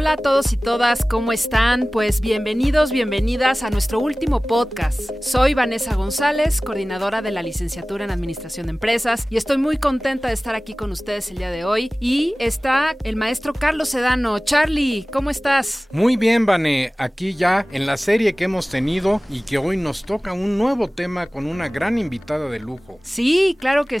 Hola a todos y todas, ¿cómo están? Pues bienvenidos, bienvenidas a nuestro último podcast. Soy Vanessa González, coordinadora de la licenciatura en Administración de Empresas, y estoy muy contenta de estar aquí con ustedes el día de hoy. Y está el maestro Carlos Sedano. Charlie, ¿cómo estás? Muy bien, Vane, aquí ya en la serie que hemos tenido y que hoy nos toca un nuevo tema con una gran invitada de lujo. Sí, claro que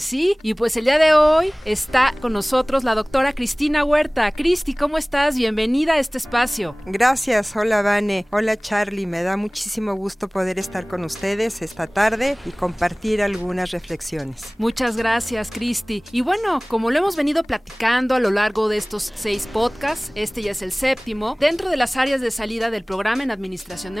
sí. Y pues el día de hoy está con nosotros la doctora Cristina Huerta. Cristi, ¿cómo estás? Bienvenida a este espacio. Gracias, hola Vane, hola Charlie, me da muchísimo gusto poder estar con ustedes esta tarde y compartir algunas reflexiones. Muchas gracias, Cristi. Y bueno, como lo hemos venido platicando a lo largo de estos seis podcasts, este ya es el séptimo, dentro de las áreas de salida del programa en Administración de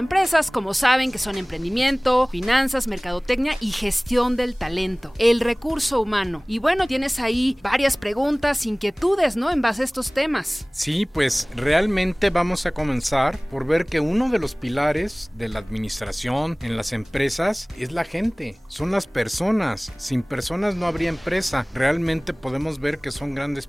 Empresas, como saben que son emprendimiento, finanzas, mercadotecnia y gestión del talento, el recurso humano. Y bueno, tienes ahí varias preguntas, inquietudes, ¿no? En base a estos temas. Sí, pues realmente vamos a comenzar por ver que uno de los pilares de la administración en las empresas es la gente, son las personas. Sin personas no habría empresa. Realmente podemos ver que son grandes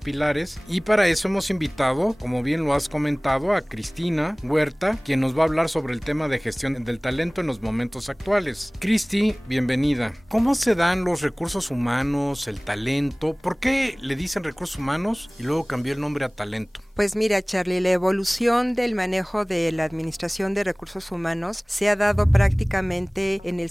pilares y para eso hemos invitado, como bien lo has comentado, a Cristina Huerta, quien nos va a hablar sobre el tema de gestión del talento en los momentos actuales. Cristi, bienvenida. ¿Cómo se dan los recursos humanos, el talento? ¿Por qué le dicen recursos humanos y luego cambió el nombre a talento? Pues mira, Charlie, la evolución del manejo de la administración de recursos humanos se ha dado prácticamente en el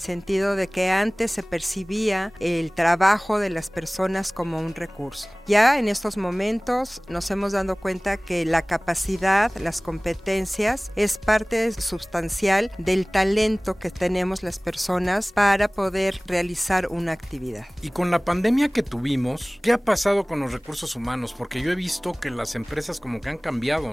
sentido de que antes se percibía el trabajo de las personas como un recurso. Ya en estos momentos nos hemos dado cuenta que la capacidad, las competencias es parte sustancial del talento que tenemos las personas para poder realizar una actividad. Y con la pandemia que tuvimos, ¿qué ha pasado con los recursos humanos? Porque yo he visto que las empresas como como que han cambiado,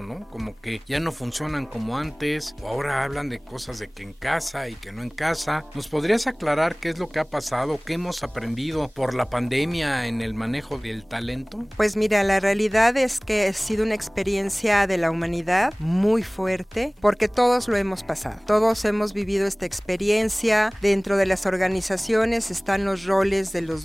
¿no? Como que ya no funcionan como antes, o ahora hablan de cosas de que en casa y que no en casa. ¿Nos podrías aclarar qué es lo que ha pasado, qué hemos aprendido por la pandemia en el manejo del talento? Pues mira, la realidad es que ha sido una experiencia de la humanidad muy fuerte, porque todos lo hemos pasado. Todos hemos vivido esta experiencia. Dentro de las organizaciones están los roles de los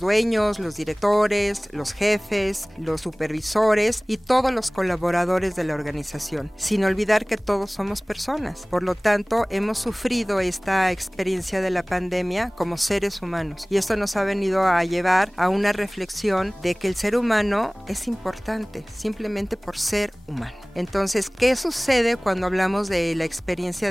dueños, los directores, los jefes, los supervisores y todos los colaboradores de la organización, sin olvidar que todos somos personas. Por lo tanto, hemos sufrido esta experiencia de la pandemia como seres humanos y esto nos ha venido a llevar a una reflexión de que el ser humano es importante simplemente por ser humano. Entonces, ¿qué sucede cuando hablamos de la experiencia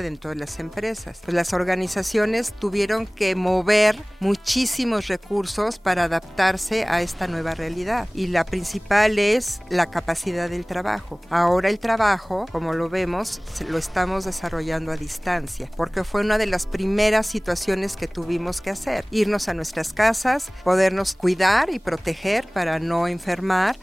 dentro de las empresas? Pues las organizaciones tuvieron que mover muchísimos recursos para adaptarse a esta nueva realidad y la principal es la capacidad del trabajo. Ahora el trabajo, como lo vemos, lo estamos desarrollando a distancia, porque fue una de las primeras situaciones que tuvimos que hacer. Irnos a nuestras casas, podernos cuidar y proteger para no enfermar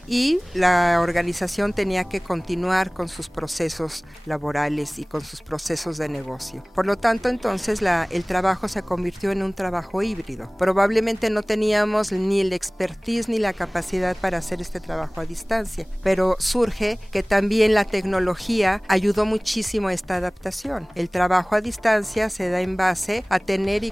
y la organización tenía que continuar con sus procesos laborales y con sus procesos de negocio. Por lo tanto, entonces el trabajo se convirtió en un trabajo híbrido. Probablemente no teníamos ni el expertise ni la capacidad para hacer este trabajo a distancia, pero surge que también la tecnología ayudó muchísimo a esta adaptación. El trabajo a distancia se da en base a tener y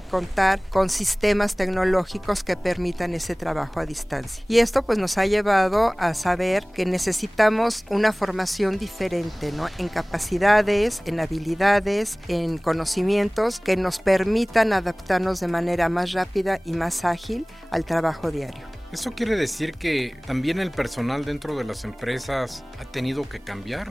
contar con sistemas tecnológicos que permitan ese trabajo a distancia. Y esto pues nos ha llevado a saber que necesitamos una formación diferente, ¿no? En capacidades, en habilidades, en conocimientos que nos permitan adaptarnos de manera más rápida y más ágil al trabajo diario. Eso quiere decir que también el personal dentro de las empresas ha tenido que cambiar,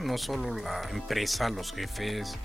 no solo la empresa, los jefes,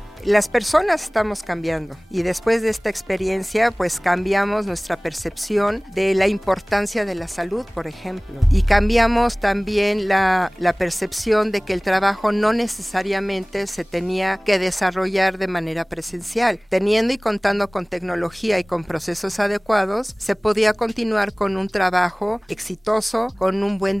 las personas estamos cambiando y después de esta experiencia pues cambiamos nuestra percepción de la importancia de la salud, por ejemplo, y cambiamos también la, percepción de que el trabajo no necesariamente se tenía que desarrollar de manera presencial. Teniendo y contando con tecnología y con procesos adecuados, se podía continuar con un trabajo exitoso, con un buen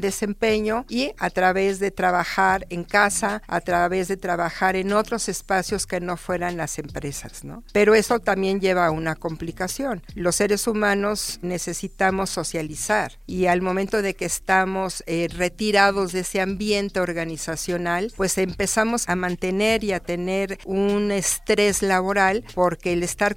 desempeño y a través de trabajar en casa, a través de trabajar en otros espacios que no fueran las empresas, ¿no? Pero eso también lleva a una complicación. Los seres humanos necesitamos socializar y al momento de que estamos eh, retirados de ese ambiente organizacional, pues empezamos a mantener y a tener un estrés laboral porque el estar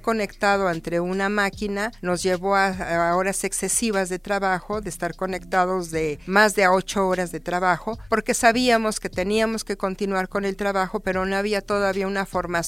conectado entre una máquina nos llevó a, horas excesivas de trabajo, de estar conectados de más de ocho horas de trabajo, porque sabíamos que teníamos que continuar con el trabajo, pero no había todavía una formación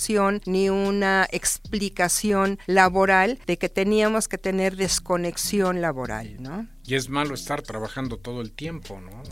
ni una explicación laboral de que teníamos que tener desconexión laboral, ¿no? Y es malo estar trabajando todo el tiempo, ¿no?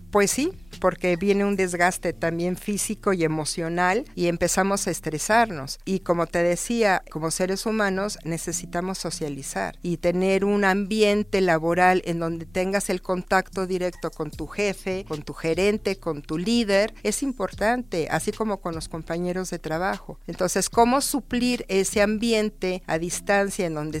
Pues sí, porque viene un desgaste también físico y emocional y empezamos a estresarnos. Y como te decía, como seres humanos necesitamos socializar y tener un ambiente laboral en donde tengas el contacto directo con tu jefe, con tu gerente, con tu líder, es importante, así como con los compañeros de trabajo. Entonces, ¿cómo suplir ese ambiente a distancia en donde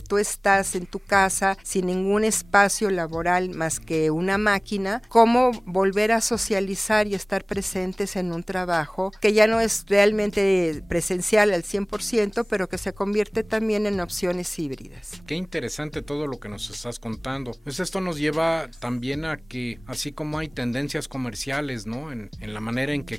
tú estás en tu casa sin ningún espacio laboral más que una máquina? ¿Cómo volver a socializar y estar presentes en un trabajo que ya no es realmente presencial al 100%, pero que se convierte también en opciones híbridas. Qué interesante todo lo que nos estás contando. Pues esto nos lleva también a que, así como hay tendencias comerciales, ¿no? En, en la manera en que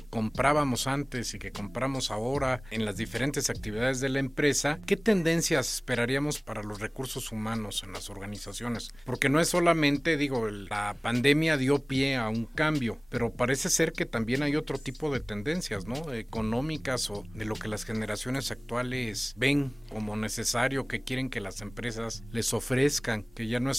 comprábamos antes y que compramos ahora, en las diferentes actividades de la empresa, ¿qué tendencias esperaríamos para los recursos humanos en las organizaciones? Porque no es solamente, digo, la pandemia dio pie a un cambio, pero parece ser que también hay otro tipo de tendencias, ¿no? Económicas o de lo que las generaciones actuales ven como necesario, que quieren que las empresas les ofrezcan, que ya no es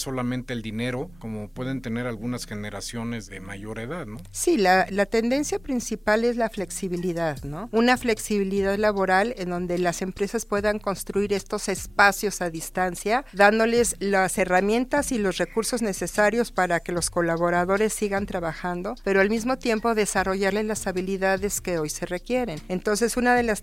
solamente el dinero, como pueden tener algunas generaciones de mayor edad, ¿no? Sí, la, la tendencia principal es la flexibilidad, ¿no? Una flexibilidad laboral en donde las empresas puedan construir estos espacios a distancia, dándoles las herramientas y los recursos necesarios para que los colaboradores sigan trabajando pero al mismo tiempo desarrollarles las habilidades que hoy se requieren. Entonces, una de las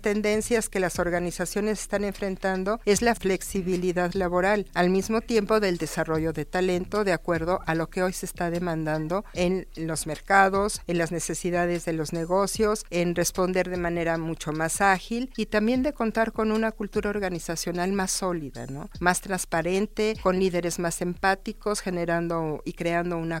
tendencias que las organizaciones están enfrentando es la flexibilidad laboral, al mismo tiempo del desarrollo de talento de acuerdo a lo que hoy se está demandando en los mercados, en las necesidades de los negocios, en responder de manera mucho más ágil y también de contar con una cultura organizacional más sólida, ¿no? más transparente, con líderes más empáticos, generando y creando una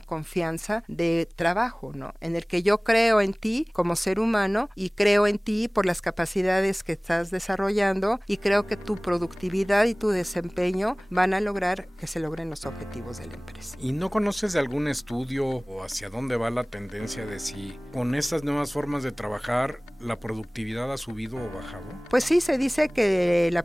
confianza de trabajo en el que yo creo en ti como ser humano y creo en ti por las capacidades que estás desarrollando y creo que tu productividad y tu desempeño van a lograr que se logren los objetivos de la empresa. ¿Y no conoces de algún estudio o hacia dónde va la tendencia de si con estas nuevas formas de trabajar la productividad ha subido o bajado? Pues sí, se dice que la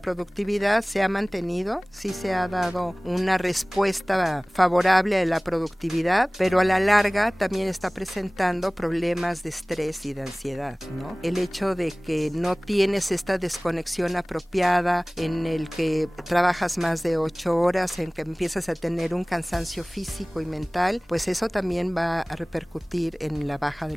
productividad se ha mantenido, sí se ha dado una respuesta favorable a la productividad, pero a la larga también está presentando problemas de estrés y de ansiedad, ¿no? El hecho de que no tienes esta desconexión apropiada en el que trabajas más de ocho horas, en que empiezas a tener un cansancio físico y mental, pues eso también va a repercutir en la baja de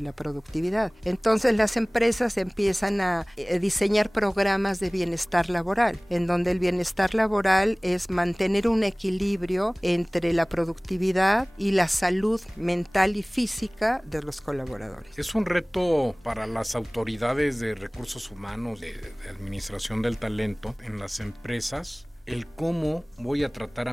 la productividad. Entonces las empresas empiezan a eh, diseñar programas de bienestar laboral, en donde el bienestar laboral es mantener un equilibrio entre la productividad y la salud mental y física de los colaboradores. Es un reto para las autoridades de recursos humanos, de, de administración del talento en las empresas el cómo voy a tratar a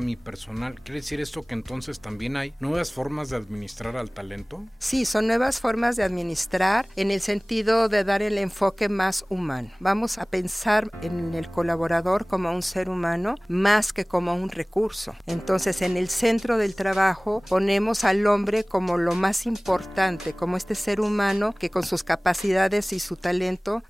mi personal. ¿Quiere decir esto que entonces también hay nuevas formas de administrar al talento? Sí, son nuevas formas de administrar en el sentido de dar el enfoque más humano. Vamos a pensar en el colaborador como un ser humano más que como un recurso. Entonces, en el centro del trabajo ponemos al hombre como lo más importante, como este ser humano que con sus capacidades y su talento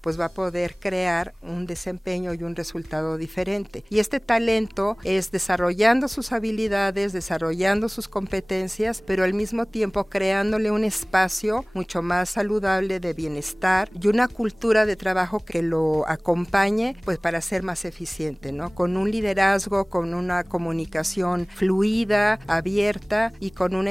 pues va a poder crear un desempeño y un resultado diferente. Y este talento es desarrollando sus habilidades, desarrollando sus competencias, pero al mismo tiempo creándole un espacio mucho más saludable de bienestar y una cultura de trabajo que lo acompañe pues para ser más eficiente, ¿no? Con un liderazgo, con una comunicación fluida, abierta y con una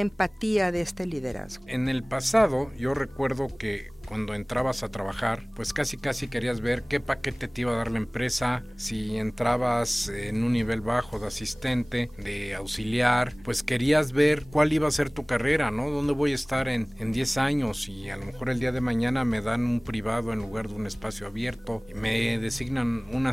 empatía de este liderazgo. En el pasado yo recuerdo que cuando entrabas a trabajar, pues casi casi querías ver qué paquete te iba a dar la empresa, si entrabas en un nivel bajo de asistente, de auxiliar, pues querías ver cuál iba a ser tu carrera, ¿no? ¿Dónde voy a estar en, en 10 años? Y a lo mejor el día de mañana me dan un privado en lugar de un espacio abierto, me designan una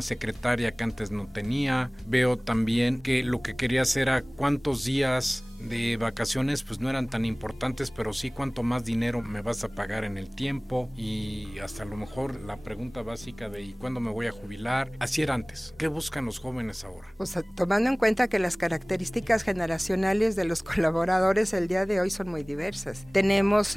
secretaria que antes no tenía, veo también que lo que quería hacer era cuántos días de vacaciones pues no eran tan importantes, pero sí cuánto más dinero me vas a pagar en el tiempo y hasta a lo mejor la pregunta básica de ¿y cuándo me voy a jubilar? Así era antes. ¿Qué buscan los jóvenes ahora? O sea, tomando en cuenta que las características generacionales de los colaboradores el día de hoy son muy diversas. Tenemos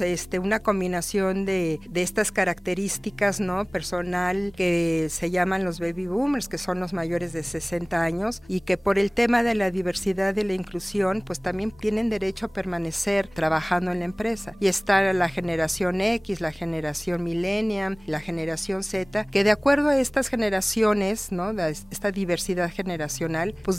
este, una combinación de, de estas características, ¿no? Personal que se llaman los baby boomers, que son los mayores de 60 años y que por el tema de la diversidad y la inclusión, pues también tienen derecho a permanecer trabajando en la empresa. Y está la generación X, la generación Millennium, la generación Z, que de acuerdo a estas generaciones, ¿no? esta diversidad generacional, pues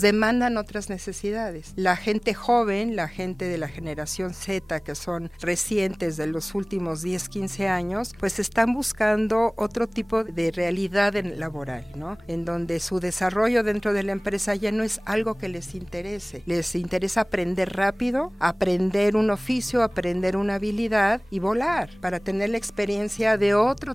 demandan otras necesidades. La gente joven, la gente de la generación Z, que son recientes de los últimos 10, 15 años, pues están buscando otro tipo de realidad laboral, ¿no? En donde su desarrollo dentro de la empresa ya no es algo que les interese, les interesa aprender rápido, aprender un oficio, aprender una habilidad y volar para tener la experiencia de otro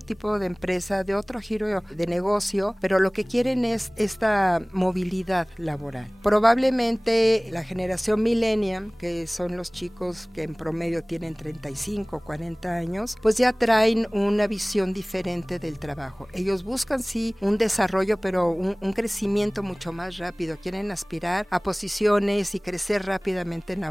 tipo de empresa, de otro giro de negocio, pero lo que quieren es esta movilidad laboral. Probablemente la generación millennium, que son los chicos que en promedio tienen 35, 40 años, pues ya traen una visión diferente del trabajo. Ellos buscan sí un desarrollo, pero un, un crecimiento mucho más rápido. Quieren aspirar a posiciones y crecer rápidamente en la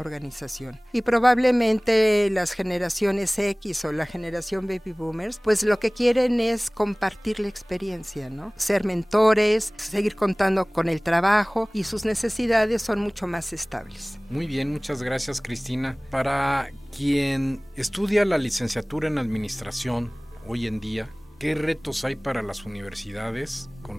organización. Y probablemente las generaciones X o la generación baby boomers, pues lo que quieren es compartir la experiencia, ¿no? Ser mentores, seguir contando con el trabajo y sus necesidades son mucho más estables. Muy bien, muchas gracias Cristina. Para quien estudia la licenciatura en administración hoy en día, ¿Qué retos hay para las universidades con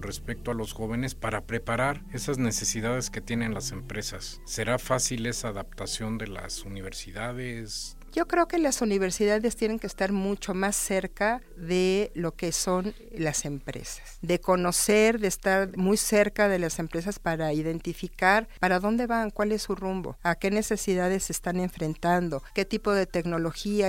respecto a los jóvenes para preparar esas necesidades que tienen las empresas? ¿Será fácil esa adaptación de las universidades? Yo creo que las universidades tienen que estar mucho más cerca de lo que son las empresas, de conocer, de estar muy cerca de las empresas para identificar para dónde van, cuál es su rumbo, a qué necesidades se están enfrentando, qué tipo de tecnología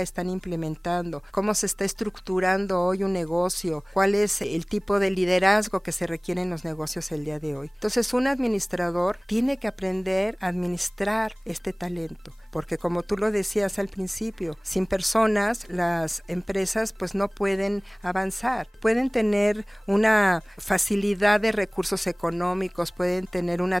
están implementando, cómo se está estructurando hoy un negocio, cuál es el tipo de liderazgo que se requiere en los negocios el día de hoy. Entonces, un administrador tiene que aprender a administrar este talento porque como tú lo decías al principio, sin personas las empresas pues no pueden avanzar. Pueden tener una facilidad de recursos económicos, pueden tener una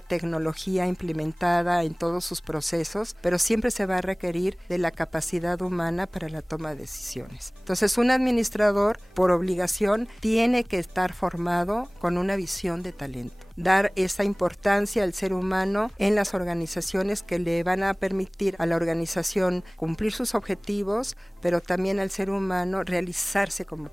tecnología implementada en todos sus procesos, pero siempre se va a requerir de la capacidad humana para la toma de decisiones. Entonces, un administrador por obligación tiene que estar formado con una visión de talento dar esa importancia al ser humano en las organizaciones que le van a permitir a la organización cumplir sus objetivos, pero también al ser humano realizarse como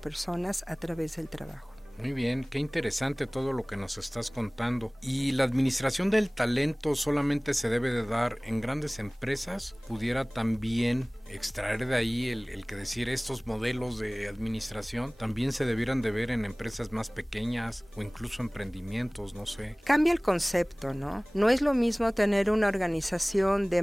personas a través del trabajo. Muy bien, qué interesante todo lo que nos estás contando. ¿Y la administración del talento solamente se debe de dar en grandes empresas? ¿Pudiera también extraer de ahí el, que decir estos modelos de administración también se debieran de ver en empresas más pequeñas o incluso emprendimientos, no sé. Cambia el concepto, ¿no? No es lo mismo tener una organización de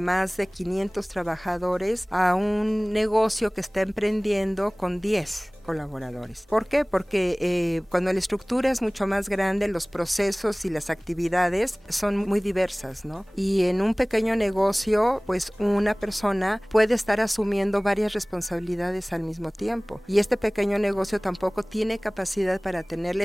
más de 500 trabajadores a un negocio que está emprendiendo con 10 colaboradores. ¿Por qué? Porque eh, cuando la estructura es mucho más grande, los procesos y las actividades son muy diversas, ¿no? Y en un pequeño negocio, pues una persona puede estar asumiendo varias responsabilidades al mismo tiempo. Y este pequeño negocio tampoco tiene capacidad para tener la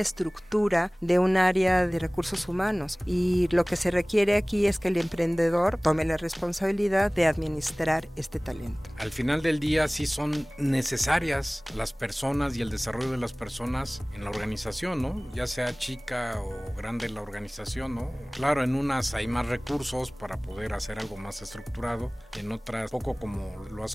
estructura de un área de recursos humanos. Y lo que se requiere aquí es que el emprendedor tome la responsabilidad de administrar este talento. Al final del día sí son necesarias las personas y el desarrollo de las personas en la organización, ¿no? Ya sea chica o grande la organización, ¿no? Claro, en unas hay más recursos para poder hacer algo más estructurado, en otras poco como lo has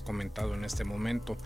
comentado en este momento.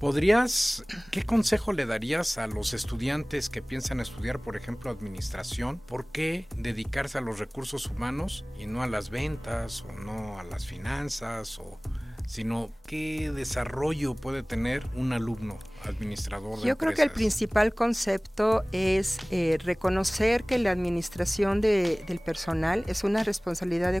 ¿Podrías, qué consejo le darías a los estudiantes que piensan estudiar, por ejemplo, administración? ¿Por qué dedicarse a los recursos humanos y no a las ventas o no a las finanzas o sino qué desarrollo puede tener un alumno administrador de Yo creo que el principal concepto es eh, reconocer que la administración del personal es una responsabilidad de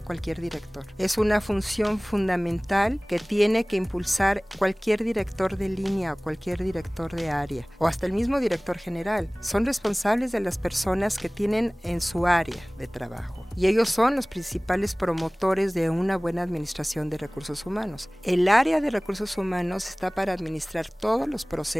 cualquier director. Es una función fundamental que tiene que impulsar cualquier director de línea o cualquier director de área o hasta el mismo director general. Son responsables de las personas que tienen en su área de trabajo y ellos son los principales promotores de una buena administración de recursos humanos. El área de recursos humanos está para administrar todos los procesos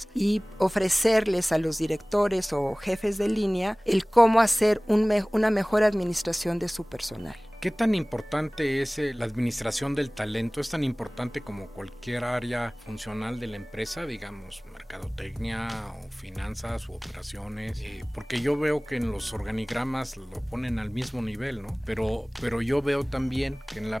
y ofrecerles a los directores o jefes de línea el cómo hacer una mejor administración de su personal. ¿Qué tan importante es eh, la administración del talento? ¿Es tan importante como cualquier área funcional de la empresa, digamos, mercadotecnia o finanzas u operaciones? Eh, porque yo veo que en los organigramas lo ponen al mismo nivel, ¿no? Pero, pero yo veo también que en la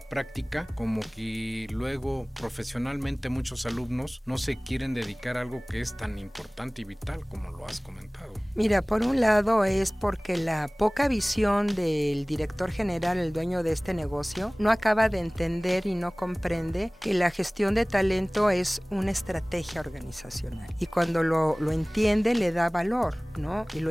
práctica, como que luego profesionalmente muchos alumnos no se quieren dedicar a algo que es tan importante y vital como lo has comentado. Mira, por un lado es porque la poca visión del director general, el dueño de este negocio no acaba de entender y no comprende que la gestión de talento es una estrategia organizacional. Y cuando lo, lo entiende le da valor, ¿no? Y lo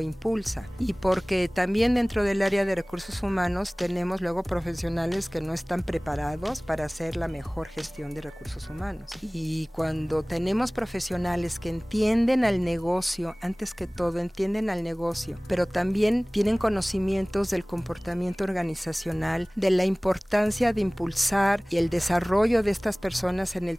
impulsa. Y porque también dentro del área de recursos humanos tenemos luego profesionales que no están preparados para hacer la mejor gestión de recursos humanos. Y cuando tenemos profesionales que entienden al negocio, antes que todo, entienden al negocio, pero también tienen conocimientos del comportamiento organizacional, de la importancia de impulsar y el desarrollo de estas personas en el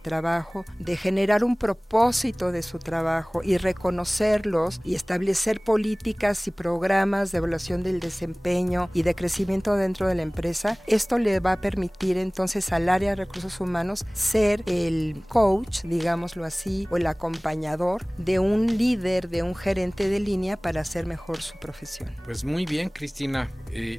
trabajo, de generar un propósito de su trabajo y reconocerlos y establecer políticas y programas de evaluación del desempeño y de crecimiento dentro de la empresa, esto le va a permitir entonces al área de recursos humanos ser el coach, digámoslo así, o el acompañador de un líder, de un gerente de línea para hacer mejor su profesión. Pues muy bien, Cristina. Eh,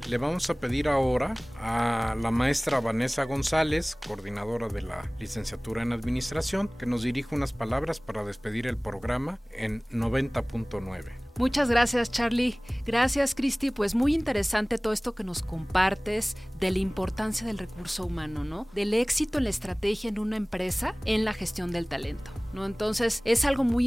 le vamos a pedir ahora a la maestra Vanessa González, coordinadora de la licenciatura en Administración, que nos dirija unas palabras para despedir el programa en 90.9. Muchas gracias Charlie. Gracias Cristi. Pues muy interesante todo esto que nos compartes de la importancia del recurso humano, ¿no? Del éxito en la estrategia en una empresa en la gestión del talento. ¿No? Entonces es algo muy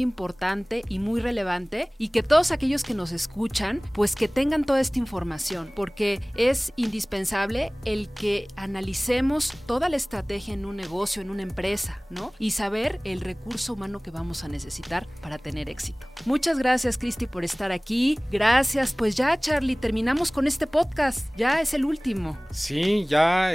importante y muy relevante y que todos aquellos que nos escuchan pues que tengan toda esta información porque es indispensable el que analicemos toda la estrategia en un negocio, en una empresa, ¿no? Y saber el recurso humano que vamos a necesitar para tener éxito. Muchas gracias Cristi por estar aquí. Gracias. Pues ya, Charlie, terminamos con este podcast. Ya es el último. Sí, ya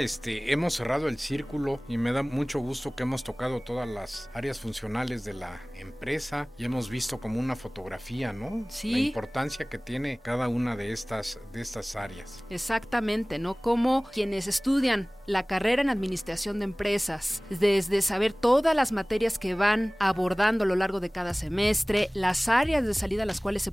este, hemos cerrado el círculo y me da mucho gusto que hemos tocado todas las áreas funcionales de la empresa y hemos visto como una fotografía, ¿no? Sí. La importancia que tiene cada una de estas, de estas áreas. Exactamente, ¿no? Como quienes estudian la carrera en administración de empresas, desde saber todas las materias que van abordando a lo largo de cada semestre, las áreas de salida a las cuales se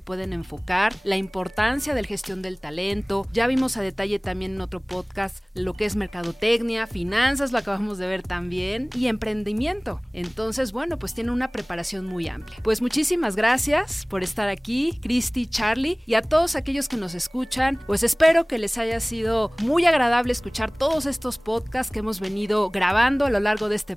pueden enfocar, la importancia de la gestión del talento. Ya vimos a detalle también en otro podcast lo que es mercadotecnia, finanzas, lo acabamos de ver también, y emprendimiento. Entonces, bueno, pues tiene una preparación muy amplia. Pues muchísimas gracias por estar aquí, Cristi, Charlie, y a todos aquellos que nos escuchan, pues espero que les haya sido muy agradable escuchar todos estos podcasts que hemos venido grabando a lo largo de este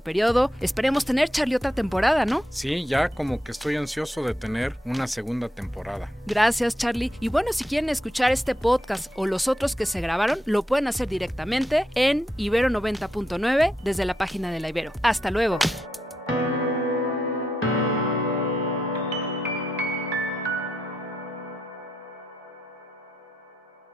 periodo. Esperemos tener, Charlie, otra temporada, ¿no? Sí, ya como que estoy ansioso de tener una segunda temporada. Gracias, Charlie. Y bueno, si quieren escuchar este podcast o los otros que se grabaron, lo pueden hacer directamente en Ibero 90.9 desde la página de la Ibero. Hasta luego.